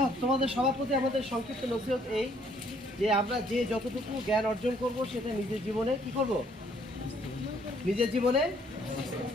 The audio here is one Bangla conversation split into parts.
হোক, তোমাদের সভাপতি, আমাদের সংক্ষিপ্ত নসিহত এই যে আমরা যে যতটুকু জ্ঞান অর্জন করব, সেটা নিজের জীবনে কি করব? নিজের জীবনে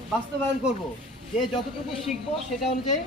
বাস্তবায়ন করব। যে যতটুকু শিখব, সেটা অনুযায়ী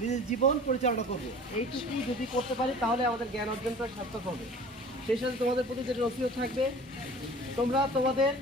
নিজের জীবন পরিচালনা করব। এইটুকু যদি করতে পারি, তাহলে আমাদের জ্ঞান অর্জনটা সার্থক হবে। সেই সাথে তোমাদের প্রতি যেটা নসিহত থাকবে, তোমরা তোমাদের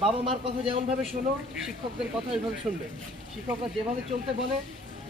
বাবা মার কথা যেমনভাবে শোনো, শিক্ষকদের কথা ওইভাবে শুনবে। শিক্ষকরা যেভাবে চলতে বলে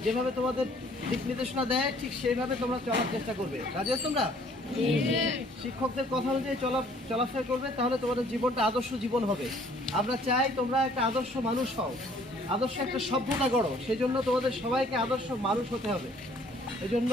যেভাবে তোমাদের দিক নির্দেশনা দেয় ঠিক সেইভাবে তোমরা চলার চেষ্টা করবে। রাজি আছো তোমরা? শিক্ষকদের কথা অনুযায়ী চলা চলাফেরা করবে তাহলে তোমাদের জীবনটা আদর্শ জীবন হবে। আমরা চাই তোমরা একটা আদর্শ মানুষ হও। আদর্শ একটা সভ্যতা গড়ো। সেই জন্য তোমাদের সবাইকে আদর্শ মানুষ হতে হবে। এই জন্য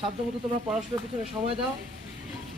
সাধ্যমতো তোমরা পড়াশোনার পিছনে সময় দাও।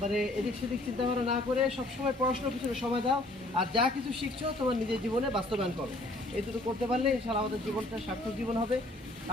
মানে এদিক সেদিক চিন্তা ভাবনা না করে সবসময় পড়াশোনার পিছনে সময় দাও। আর যা কিছু শিখছো তোমার নিজের জীবনে বাস্তবায়ন করো। এই দুটো করতে পারলে ইনশাল্লাহ আমাদের জীবনটা সার্থক জীবন হবে।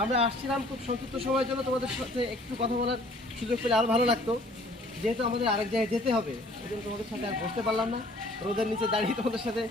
আমরা আসছিলাম খুব সংক্ষিপ্ত সময়ের জন্য তোমাদের সাথে একটু কথা বলার সুযোগ পেলে আরও ভালো লাগতো। যেহেতু আমাদের আরেক জায়গায় যেতে হবে এই জন্য তোমাদের সাথে আর বসতে পারলাম না। রোদের নিচে দাঁড়িয়ে তোমাদের সাথে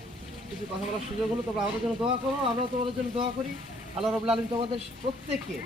কিছু কথা বলার সুযোগ হলো তোমরা আমাদের জন্য দোয়া করো আমরাও তোমাদের জন্য দোয়া করি। আল্লাহ রবুল্লা আলম তোমাদের প্রত্যেককে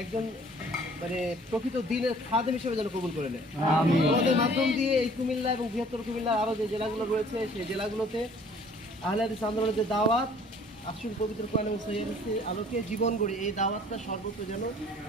একজন মানে প্রকৃত দিনের খাদেম হিসেবে যেন কবুল করে নেয়। তোমাদের মাধ্যম দিয়ে এই কুমিল্লা এবং বৃহত্তর কুমিল্লার আরও যে জেলাগুলো রয়েছে সেই জেলাগুলোতে আহলে আন্দোলনের যে দাওয়াত আসুন পবিত্র কোরআন এবং আলোকে জীবন গড়ি। এই দাওয়াতটা সর্বত্র যেন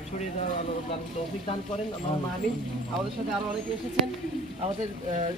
ছড়িয়ে দেওয়া আল্লাহ রাব্বুল তৌফিক দান করেন। আল্লাহ আমিন। আমাদের সাথে আরও অনেকে এসেছেন। আমাদের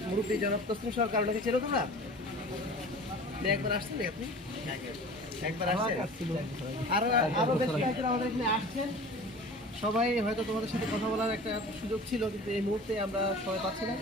মুরব্বী জনাব তসলিম সরকার অনেকে ছিল তোমরা? একবার আসছেন আপনি? একবার আসছেন? আরও আরও বেশ কয়েকজন আমাদের এখানে আসছেন। সবাই হয়তো তোমাদের সাথে কথা বলার একটা সুযোগ ছিল কিন্তু এই মুহূর্তে আমরা সবাই পাচ্ছি না।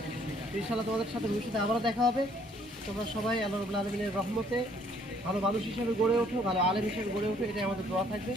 ইনশাল্লাহ তোমাদের সাথে ভবিষ্যতে আবারও দেখা হবে। তোমরা সবাই আল্লাহ রবুল্লা আলমিনের রহমতে ভালো মানুষ হিসেবে গড়ে ওঠো ভালো আলেম হিসেবে গড়ে ওঠো এটাই আমাদের দোয়া থাকবে।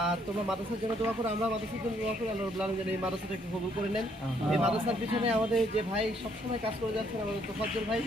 আর তোমরা মাদ্রাসার জন্য দোয়া করো আমরা মাদ্রাসার জন্য দোয়া করি আল্লাহ রবুল্লা আলম যেন এই মাদ্রাসাটাকে কবুল করে নেন। এই মাদ্রাসার পিছনে আমাদের যে ভাই সবসময় কাজ করে যাচ্ছেন আমাদের তোফাজ্জল ভাই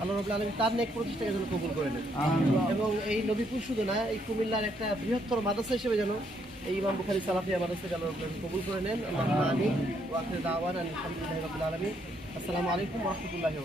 আল্লাহ রবুল্লা আলমী তার নেক প্রতিষ্ঠাকে যেন কবুল করে নেন। এবং এই নবীপুর শুধু না এই কুমিল্লার একটা বৃহত্তর মাদ্রাসা হিসেবে যেন এই ইমাম বুখারি সালাফিয়া মাদ্রাসাকে আল্লাহ রবুল্লা আলমী কবুল করে নেন। আল্লাহ আমিন ওয়াখির দাওয়ান আলহামদুলিল্লাহি আলামিন। আসসালামু আলাইকুম ওয়া রাহমাতুল্লাহি